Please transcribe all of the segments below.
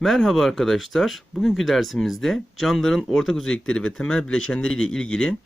Merhaba arkadaşlar. Bugünkü dersimizde canlıların ortak özellikleri ve temel bileşenleriyle ilgili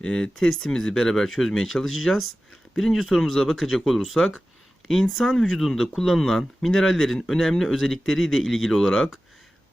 e, testimizi beraber çözmeye çalışacağız. Birinci sorumuza bakacak olursak, insan vücudunda kullanılan minerallerin önemli özellikleriyle ilgili olarak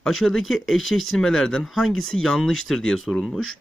aşağıdaki eşleştirmelerden hangisi yanlıştır diye sorulmuş.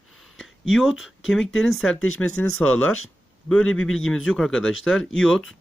İyot kemiklerin sertleşmesini sağlar. Böyle bir bilgimiz yok arkadaşlar. İyot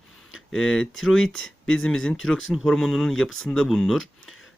e, tiroid bezimizin tiroksin hormonunun yapısında bulunur.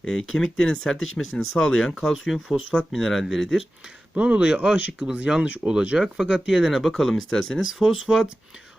E, kemiklerin sertleşmesini sağlayan kalsiyum fosfat mineralleridir. Bundan dolayı A şıkkımız yanlış olacak. Fakat diğerlerine bakalım isterseniz. Fosfat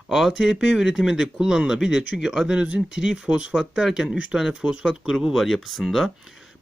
ATP üretiminde kullanılabilir. Çünkü adenozin trifosfat derken 3 tane fosfat grubu var yapısında.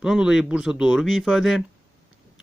Bundan dolayı Bursa doğru bir ifade.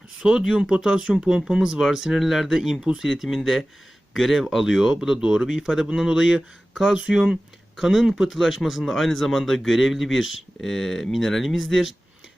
Sodyum potasyum pompamız var. Sinirlerde impuls iletiminde görev alıyor. Bu da doğru bir ifade. Bundan dolayı kalsiyum kanın pıhtılaşmasında aynı zamanda görevli bir e, mineralimizdir.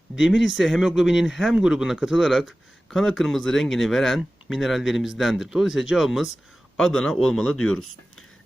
Demir ise hemoglobinin hem grubuna katılarak kana kırmızı rengini veren minerallerimizdendir. Dolayısıyla cevabımız Adana olmalı diyoruz.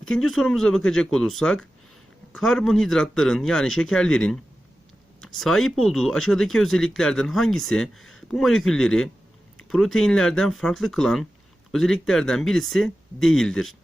İkinci sorumuza bakacak olursak karbonhidratların yani şekerlerin sahip olduğu aşağıdaki özelliklerden hangisi bu molekülleri proteinlerden farklı kılan özelliklerden birisi değildir?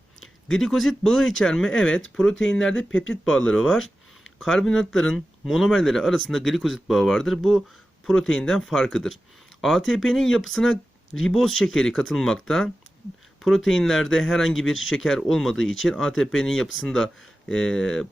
Glikozit bağı içer mi? Evet. Proteinlerde peptit bağları var. Karbonhidratların monomerleri arasında glikozit bağı vardır. Bu proteinden farkıdır. ATP'nin yapısına riboz şekeri katılmakta. Proteinlerde herhangi bir şeker olmadığı için ATP'nin yapısında e,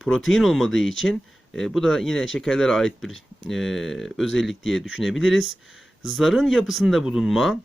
protein olmadığı için e, bu da yine şekerlere ait bir e, özellik diye düşünebiliriz. Zarın yapısında bulunma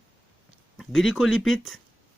glikolipid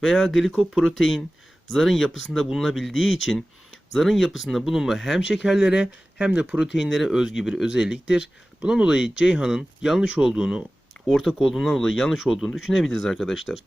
veya glikoprotein zarın yapısında bulunabildiği için zarın yapısında bulunma hem şekerlere hem de proteinlere özgü bir özelliktir. Bundan dolayı Ceyhan'ın yanlış olduğunu, ortak olduğundan dolayı yanlış olduğunu düşünebiliriz arkadaşlar.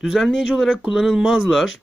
Düzenleyici olarak kullanılmazlar.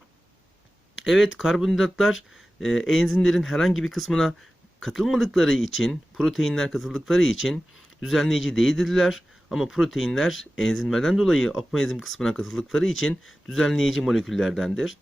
Evet karbonhidratlar e, enzimlerin herhangi bir kısmına katılmadıkları için, proteinler katıldıkları için düzenleyici değildirler. Ama proteinler enzimlerden dolayı apoenzim kısmına katıldıkları için düzenleyici moleküllerdendir.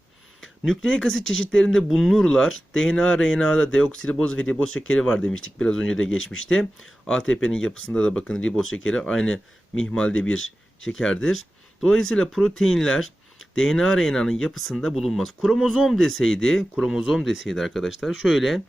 Nükleik asit çeşitlerinde bulunurlar. DNA, RNA'da deoksiriboz ve riboz şekeri var demiştik. Biraz önce de geçmişti. ATP'nin yapısında da bakın riboz şekeri aynı mihmalde bir şekerdir. Dolayısıyla proteinler DNA, RNA'nın yapısında bulunmaz. Kromozom deseydi, kromozom deseydi arkadaşlar şöyle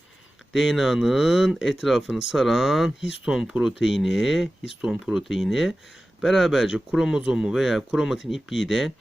DNA'nın etrafını saran histon proteini, histon proteini beraberce kromozomu veya kromatin ipliği de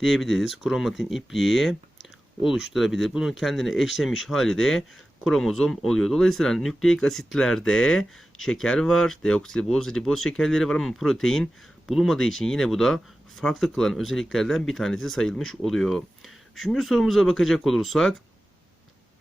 diyebiliriz. Kromatin ipliği oluşturabilir. Bunun kendine eşlemiş hali de kromozom oluyor. Dolayısıyla nükleik asitlerde şeker var, deoksiriboz, riboz şekerleri var ama protein bulunmadığı için yine bu da farklı kılan özelliklerden bir tanesi sayılmış oluyor. Üçüncü sorumuza bakacak olursak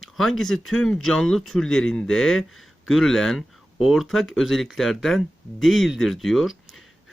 hangisi tüm canlı türlerinde görülen ortak özelliklerden değildir diyor.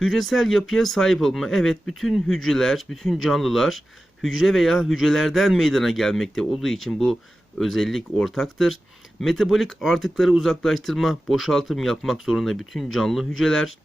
Hücresel yapıya sahip olma. Evet bütün hücreler, bütün canlılar hücre veya hücrelerden meydana gelmekte olduğu için bu özellik ortaktır. Metabolik artıkları uzaklaştırma, boşaltım yapmak zorunda bütün canlı hücreler.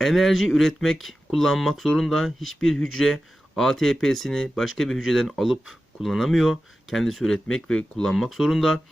Enerji üretmek, kullanmak zorunda. Hiçbir hücre ATP'sini başka bir hücreden alıp kullanamıyor. Kendisi üretmek ve kullanmak zorunda.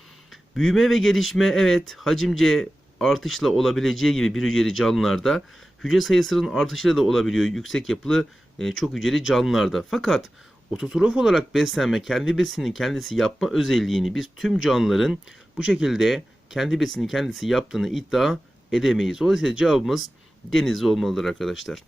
Büyüme ve gelişme evet hacimce artışla olabileceği gibi bir hücreli canlılarda hücre sayısının artışıyla da olabiliyor yüksek yapılı e, çok hücreli canlılarda. Fakat ototrof olarak beslenme kendi besinini kendisi yapma özelliğini biz tüm canlıların bu şekilde kendi besinini kendisi yaptığını iddia edemeyiz. Dolayısıyla cevabımız denizli olmalıdır arkadaşlar.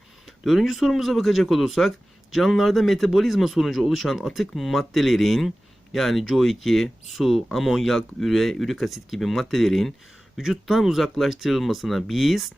Dördüncü sorumuza bakacak olursak canlılarda metabolizma sonucu oluşan atık maddelerin yani CO2, su, amonyak, üre, ürik asit gibi maddelerin vücuttan uzaklaştırılmasına biz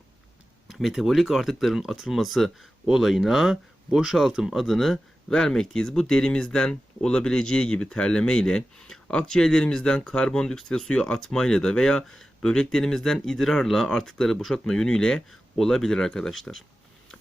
metabolik artıkların atılması olayına boşaltım adını vermekteyiz. Bu derimizden olabileceği gibi terleme ile akciğerlerimizden karbondioksit ve suyu atmayla da veya böbreklerimizden idrarla artıkları boşaltma yönüyle olabilir arkadaşlar.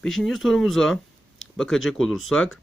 Beşinci sorumuza bakacak olursak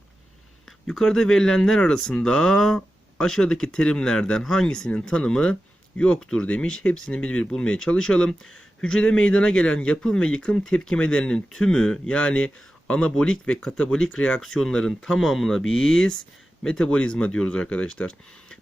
yukarıda verilenler arasında aşağıdaki terimlerden hangisinin tanımı yoktur demiş. Hepsini bir bir bulmaya çalışalım. Hücrede meydana gelen yapım ve yıkım tepkimelerinin tümü yani anabolik ve katabolik reaksiyonların tamamına biz metabolizma diyoruz arkadaşlar.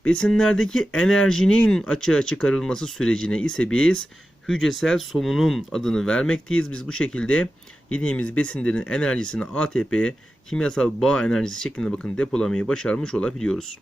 Besinlerdeki enerjinin açığa çıkarılması sürecine ise biz hücresel somunum adını vermekteyiz. Biz bu şekilde yediğimiz besinlerin enerjisini ATP'ye kimyasal bağ enerjisi şeklinde bakın depolamayı başarmış olabiliyoruz.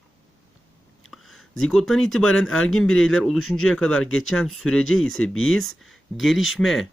Zigottan itibaren ergin bireyler oluşuncaya kadar geçen sürece ise biz gelişme,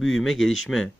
büyüme, gelişme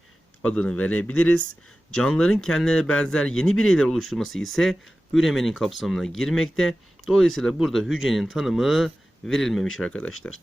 adını verebiliriz. Canlıların kendilerine benzer yeni bireyler oluşturması ise üremenin kapsamına girmekte. Dolayısıyla burada hücrenin tanımı verilmemiş arkadaşlar.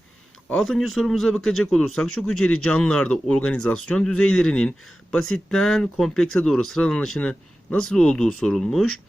Altıncı sorumuza bakacak olursak çok hücreli canlılarda organizasyon düzeylerinin basitten komplekse doğru sıralanışını nasıl olduğu sorulmuş.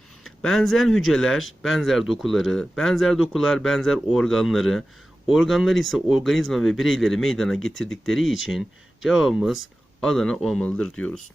Benzer hücreler, benzer dokuları, benzer dokular, benzer organları, organlar ise organizma ve bireyleri meydana getirdikleri için cevabımız Adana olmalıdır diyoruz.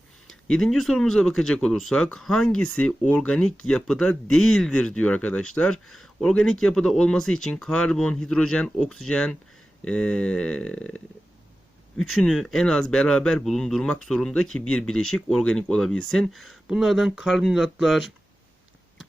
Yedinci sorumuza bakacak olursak hangisi organik yapıda değildir diyor arkadaşlar. Organik yapıda olması için karbon, hidrojen, oksijen ee, üçünü en az beraber bulundurmak zorunda ki bir bileşik organik olabilsin. Bunlardan karbonhidratlar,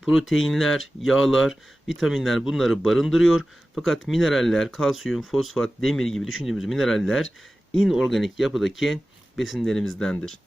proteinler, yağlar, vitaminler bunları barındırıyor. Fakat mineraller, kalsiyum, fosfat, demir gibi düşündüğümüz mineraller inorganik yapıdaki besinlerimizdendir.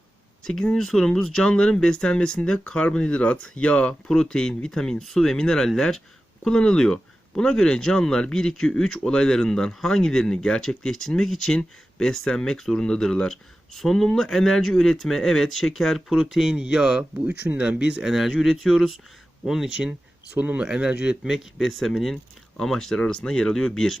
8. sorumuz canlıların beslenmesinde karbonhidrat, yağ, protein, vitamin, su ve mineraller kullanılıyor. Buna göre canlılar 1 2 3 olaylarından hangilerini gerçekleştirmek için beslenmek zorundadırlar? Solunumlu enerji üretme evet şeker, protein, yağ bu üçünden biz enerji üretiyoruz. Onun için solunumlu enerji üretmek beslenmenin amaçları arasında yer alıyor 1.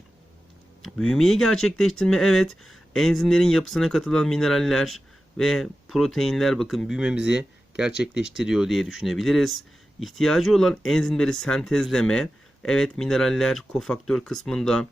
Büyümeyi gerçekleştirme evet enzimlerin yapısına katılan mineraller ve proteinler bakın büyümemizi gerçekleştiriyor diye düşünebiliriz. İhtiyacı olan enzimleri sentezleme evet mineraller kofaktör kısmında,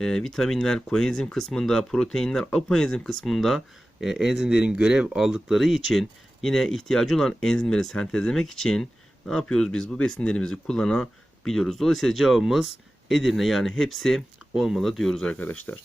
e, vitaminler koenzim kısmında, proteinler apoenzim kısmında e, enzimlerin görev aldıkları için yine ihtiyacı olan enzimleri sentezlemek için ne yapıyoruz biz bu besinlerimizi kullanabiliyoruz. Dolayısıyla cevabımız Edirne yani hepsi olmalı diyoruz arkadaşlar.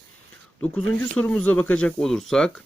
Dokuzuncu sorumuza bakacak olursak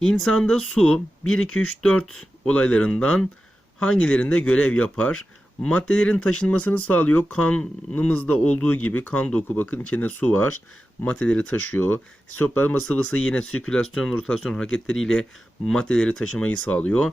insanda su 1 2 3 4 olaylarından hangilerinde görev yapar? Maddelerin taşınmasını sağlıyor. Kanımızda olduğu gibi kan doku bakın içinde su var. Maddeleri taşıyor. Sitoplazma sıvısı yine sirkülasyon rotasyon hareketleriyle maddeleri taşımayı sağlıyor.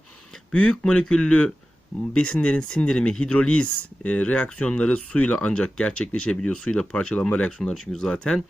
Büyük moleküllü besinlerin sindirimi, hidroliz e, reaksiyonları suyla ancak gerçekleşebiliyor. Suyla parçalanma reaksiyonları çünkü zaten.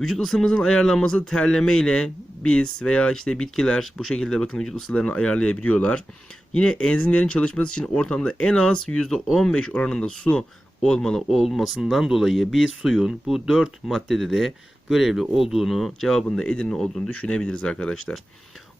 Vücut ısımızın ayarlanması terleme ile biz veya işte bitkiler bu şekilde bakın vücut ısılarını ayarlayabiliyorlar. Yine enzimlerin çalışması için ortamda en az %15 oranında su olmalı olmasından dolayı bir suyun bu dört maddede de görevli olduğunu, cevabında Edirne olduğunu düşünebiliriz arkadaşlar.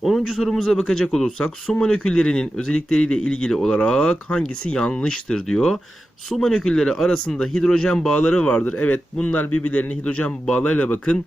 10. sorumuza bakacak olursak su moleküllerinin özellikleriyle ilgili olarak hangisi yanlıştır diyor. Su molekülleri arasında hidrojen bağları vardır. Evet bunlar birbirlerini hidrojen bağlarıyla bakın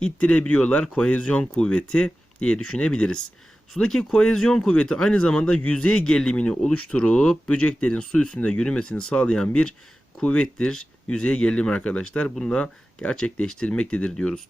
ittirebiliyorlar. Kohezyon kuvveti diye düşünebiliriz. Sudaki kohezyon kuvveti aynı zamanda yüzey gerilimini oluşturup böceklerin su üstünde yürümesini sağlayan bir kuvvettir. Yüzey gerilim arkadaşlar. Bunu da gerçekleştirmektedir diyoruz.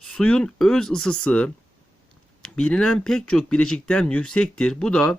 Suyun öz ısısı bilinen pek çok bileşikten yüksektir. Bu da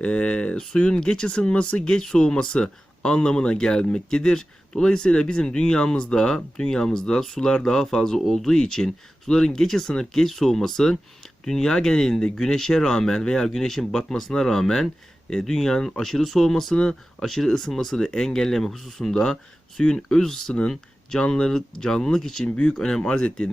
e, suyun geç ısınması, geç soğuması anlamına gelmektedir. Dolayısıyla bizim dünyamızda dünyamızda sular daha fazla olduğu için suların geç ısınıp geç soğuması dünya genelinde güneşe rağmen veya güneşin batmasına rağmen e, dünyanın aşırı soğumasını, aşırı ısınmasını engelleme hususunda suyun öz ısının canlılık, canlılık için büyük önem arz ettiğini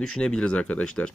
düşünebiliriz arkadaşlar.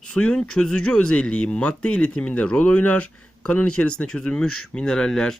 Suyun çözücü özelliği madde iletiminde rol oynar. Kanın içerisinde çözülmüş mineraller,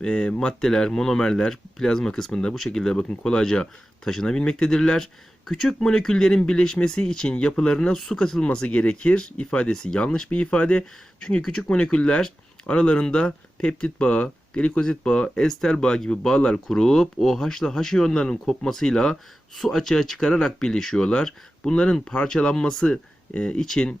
e, maddeler, monomerler plazma kısmında bu şekilde bakın kolayca taşınabilmektedirler. Küçük moleküllerin birleşmesi için yapılarına su katılması gerekir ifadesi yanlış bir ifade. Çünkü küçük moleküller aralarında peptit bağı, glikozit bağı, ester bağı gibi bağlar kurup OH ile H iyonlarının kopmasıyla su açığa çıkararak birleşiyorlar. Bunların parçalanması e, için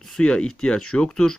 suya ihtiyaç yoktur.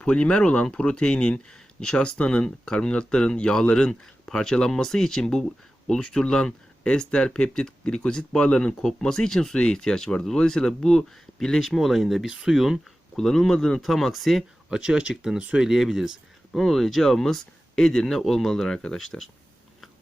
Polimer olan proteinin, nişastanın, karbonhidratların, yağların parçalanması için bu oluşturulan ester, peptit, glikozit bağlarının kopması için suya ihtiyaç vardır. Dolayısıyla bu birleşme olayında bir suyun kullanılmadığını tam aksi açığa çıktığını söyleyebiliriz. Bunun dolayı cevabımız Edirne olmalıdır arkadaşlar.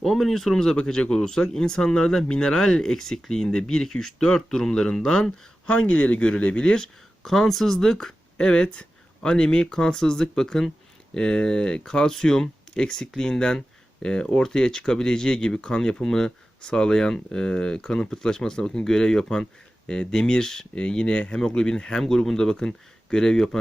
11. sorumuza bakacak olursak insanlarda mineral eksikliğinde 1, 2, 3, 4 durumlarından hangileri görülebilir? Kansızlık, evet. Anemi, kansızlık bakın e, kalsiyum eksikliğinden e, ortaya çıkabileceği gibi kan yapımını sağlayan, e, kanın pıhtılaşmasına bakın görev yapan e, demir e, yine hemoglobinin hem grubunda bakın görev yapan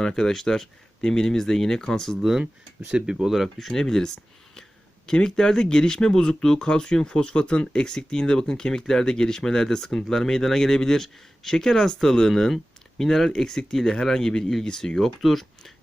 arkadaşlar. Demirimiz de yine kansızlığın müsebbibi olarak düşünebiliriz. Kemiklerde gelişme bozukluğu, kalsiyum fosfatın eksikliğinde bakın kemiklerde gelişmelerde sıkıntılar meydana gelebilir. Şeker hastalığının mineral eksikliğiyle herhangi bir ilgisi yoktur.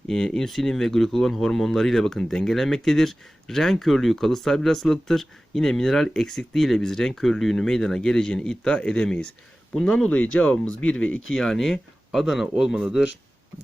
Ee, insülin ve glukagon hormonlarıyla bakın dengelenmektedir. Renk körlüğü kalıtsal bir hastalıktır. Yine mineral eksikliğiyle biz renk körlüğünü meydana geleceğini iddia edemeyiz. Bundan dolayı cevabımız 1 ve 2 yani Adana olmalıdır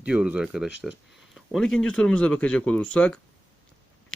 diyoruz arkadaşlar. 12. sorumuza bakacak olursak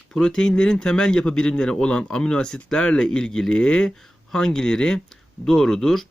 proteinlerin temel yapı birimleri olan amino asitlerle ilgili hangileri doğrudur?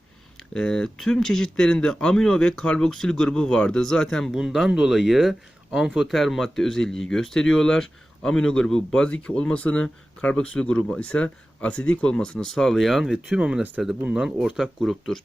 E, tüm çeşitlerinde amino ve karboksil grubu vardır. Zaten bundan dolayı amfoter madde özelliği gösteriyorlar. Amino grubu bazik olmasını, karboksil grubu ise asidik olmasını sağlayan ve tüm amino asitlerde bulunan ortak gruptur.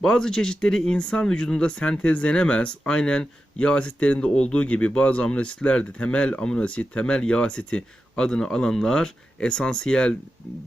Bazı çeşitleri insan vücudunda sentezlenemez. Aynen yağ asitlerinde olduğu gibi bazı amino asitler de temel amino asit, temel yağ asiti adını alanlar, esansiyel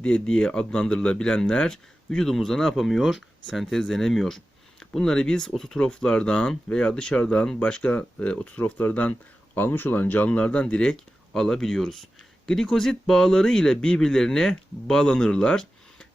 diye, diye adlandırılabilenler vücudumuzda ne yapamıyor? Sentezlenemiyor. Bunları biz ototroflardan veya dışarıdan başka e, ototroflardan almış olan canlılardan direkt alabiliyoruz. Glikozit bağları ile birbirlerine bağlanırlar.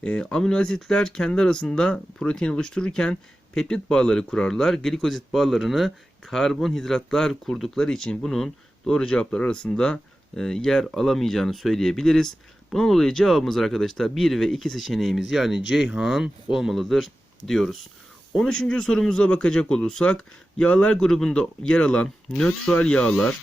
E, amino asitler kendi arasında protein oluştururken peptit bağları kurarlar. Glikozit bağlarını karbonhidratlar kurdukları için bunun doğru cevaplar arasında e, yer alamayacağını söyleyebiliriz. Bundan dolayı cevabımız arkadaşlar 1 ve 2 seçeneğimiz yani Ceyhan olmalıdır diyoruz. 13. sorumuza bakacak olursak yağlar grubunda yer alan nötral yağlar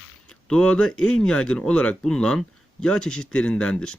doğada en yaygın olarak bulunan yağ çeşitlerindendir.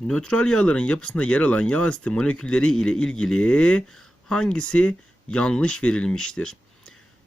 Nötral yağların yapısında yer alan yağ asiti molekülleri ile ilgili hangisi yanlış verilmiştir?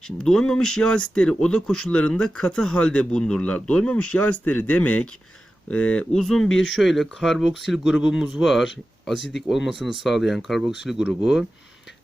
Şimdi doymamış yağ asitleri oda koşullarında katı halde bulunurlar. Doymamış yağ asitleri demek e, uzun bir şöyle karboksil grubumuz var. Asidik olmasını sağlayan karboksil grubu.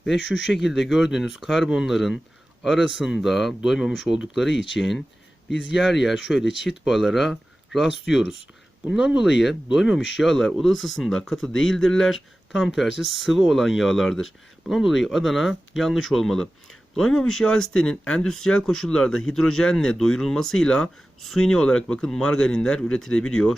Ve şu şekilde gördüğünüz karbonların arasında doymamış oldukları için biz yer yer şöyle çift bağlara rastlıyoruz. Bundan dolayı doymamış yağlar oda ısısında katı değildirler. Tam tersi sıvı olan yağlardır. Bundan dolayı Adana yanlış olmalı. Doymamış yağ asitinin endüstriyel koşullarda hidrojenle doyurulmasıyla suni olarak bakın margarinler üretilebiliyor.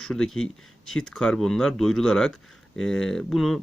Şuradaki çift karbonlar doyurularak e, bunu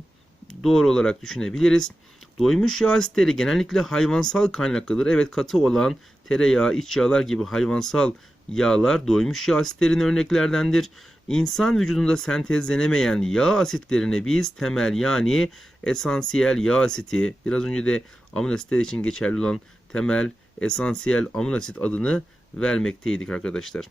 doğru olarak düşünebiliriz. Doymuş yağ asitleri genellikle hayvansal kaynaklıdır. Evet katı olan tereyağı, iç yağlar gibi hayvansal yağlar doymuş yağ asitlerin örneklerdendir. İnsan vücudunda sentezlenemeyen yağ asitlerine biz temel yani esansiyel yağ asiti, biraz önce de amino asitler için geçerli olan temel esansiyel amino asit adını vermekteydik arkadaşlar.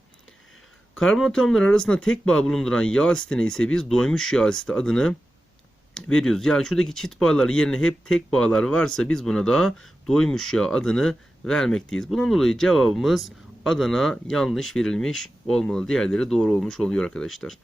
Karbon atomları arasında tek bağ bulunduran yağ asitine ise biz doymuş yağ asiti adını veriyoruz. Yani şuradaki çift bağlar yerine hep tek bağlar varsa biz buna da doymuş yağ adını vermekteyiz. Bundan dolayı cevabımız Adana yanlış verilmiş olmalı. Diğerleri doğru olmuş oluyor arkadaşlar.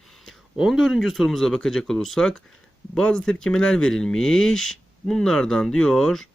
14. sorumuza bakacak olursak bazı tepkimeler verilmiş. Bunlardan diyor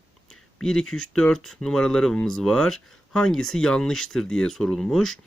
1, 2, 3, 4 numaralarımız var. Hangisi yanlıştır diye sorulmuş.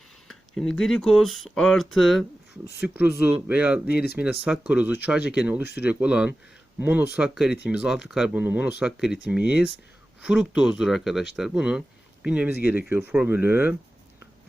Şimdi glikoz artı sükrozu veya diğer ismiyle sakkarozu çay şekerini oluşturacak olan monosakkaritimiz, altı karbonlu monosakkaritimiz fruktozdur arkadaşlar. Bunu bilmemiz gerekiyor. Formülü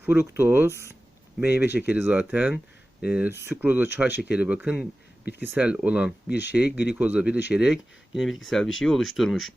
fruktoz meyve şekeri zaten. E, sükroza çay şekeri bakın bitkisel olan bir şey glikozla birleşerek yine bitkisel bir şey oluşturmuş.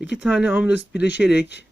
İki tane amino asit birleşerek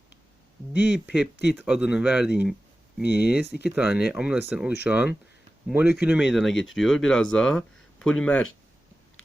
dipeptit adını verdiğimiz iki tane amino asitten oluşan molekülü meydana getiriyor. Biraz daha polimer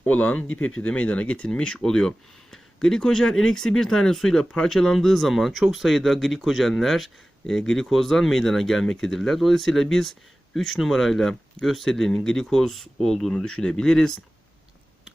olan dipeptide meydana getirmiş oluyor. Glikojen eksi bir tane suyla parçalandığı zaman çok sayıda glikojenler e, glikozdan meydana gelmektedirler. Dolayısıyla biz 3 numarayla gösterilenin glikoz olduğunu düşünebiliriz.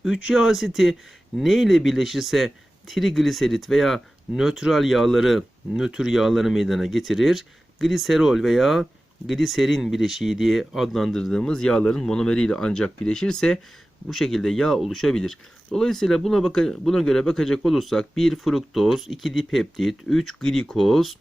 3 yağ asiti ne ile birleşirse trigliserit veya nötral yağları, nötr yağları meydana getirir. Gliserol veya gliserin bileşiği diye adlandırdığımız yağların monomeriyle ancak birleşirse bu şekilde yağ oluşabilir. Dolayısıyla buna baka, buna göre bakacak olursak 1 fruktoz, 2 dipeptit, 3 glikoz,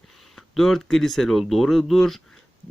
4 gliserol doğrudur.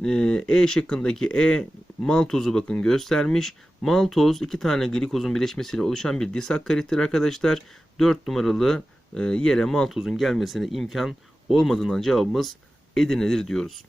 Ee, E şıkkındaki E maltozu bakın göstermiş. Maltoz iki tane glikozun birleşmesiyle oluşan bir disakkarittir arkadaşlar. 4 numaralı e, yere maltozun gelmesine imkan olmadığından cevabımız Edirne'dir diyoruz.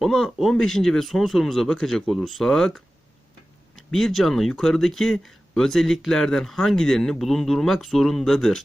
Ona 15. ve son sorumuza bakacak olursak bir canlı yukarıdaki özelliklerden hangilerini bulundurmak zorundadır?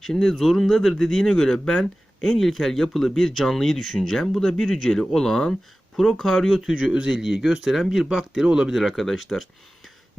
Şimdi zorundadır dediğine göre ben en ilkel yapılı bir canlıyı düşüneceğim. Bu da bir hücreli olan prokaryot hücre özelliği gösteren bir bakteri olabilir arkadaşlar.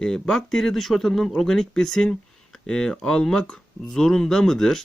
E, bakteri dış ortamdan organik besin e, almak zorunda mıdır?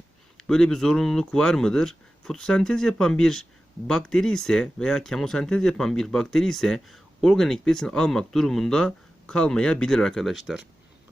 Böyle bir zorunluluk var mıdır? Fotosentez yapan bir bakteri ise veya kemosentez yapan bir bakteri ise organik besin almak durumunda kalmayabilir arkadaşlar.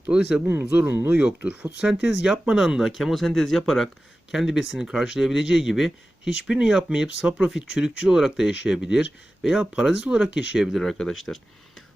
Dolayısıyla bunun zorunluluğu yoktur. Fotosentez yapmadan da kemosentez yaparak kendi besinini karşılayabileceği gibi hiçbirini yapmayıp saprofit çürükçül olarak da yaşayabilir veya parazit olarak yaşayabilir arkadaşlar.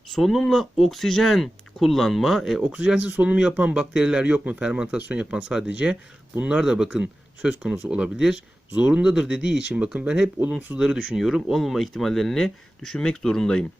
Solunumla oksijen kullanma. E, oksijensiz solunum yapan bakteriler yok mu? Fermentasyon yapan sadece. Bunlar da bakın söz konusu olabilir. Zorundadır dediği için bakın ben hep olumsuzları düşünüyorum. Olmama ihtimallerini düşünmek zorundayım.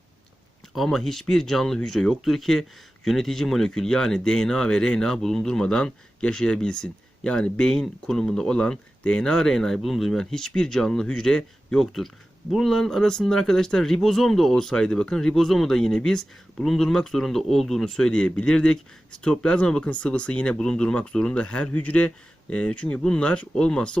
Ama hiçbir canlı hücre yoktur ki yönetici molekül yani DNA ve RNA bulundurmadan yaşayabilsin. Yani beyin konumunda olan DNA RNA'yı bulundurmayan hiçbir canlı hücre yoktur. Bunların arasında arkadaşlar ribozom da olsaydı bakın ribozomu da yine biz bulundurmak zorunda olduğunu söyleyebilirdik. Sitoplazma bakın sıvısı yine bulundurmak zorunda her hücre. E, çünkü bunlar olmazsa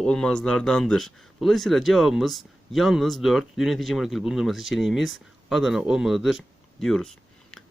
olmazlardandır. Dolayısıyla cevabımız yalnız 4 yönetici molekül bulundurma seçeneğimiz Adana olmalıdır diyoruz.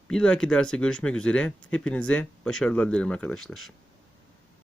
Bir dahaki derste görüşmek üzere. Hepinize başarılar dilerim arkadaşlar.